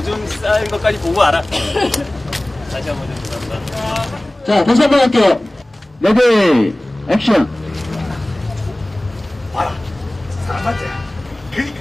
오줌 쌀 것까지 보고 알아. 다시 한번 해주세요. 자, 다시 한번 할게요. 레디, 액션. 봐라. 사람 맞지? 그러니까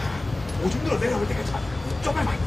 오줌 들어 내려올 때까지 조금만.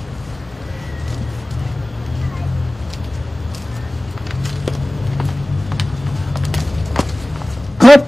컷!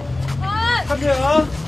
하세요.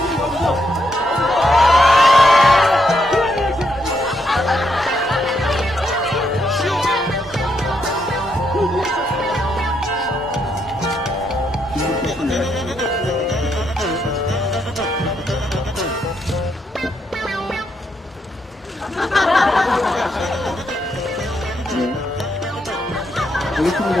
알겠습니다.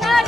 자,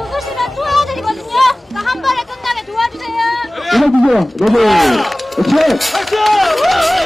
웃으시면 또 해야 되거든요. 한 번에 끝나게 도와주세요. 일어주세요. 레디, 액션! Sip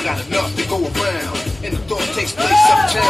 I got enough to go around. And the thought takes place uptown.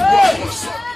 Up on a summer.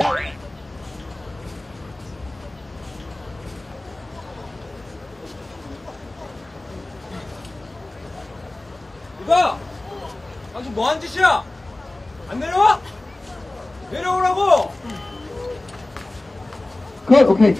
우 이봐! 당신 뭐하는 짓이야? 안 내려와? 내려오라고! 컷, 오케이.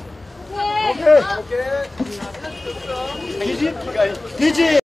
네. 오케이. 오케이. 뒤지? 뒤지?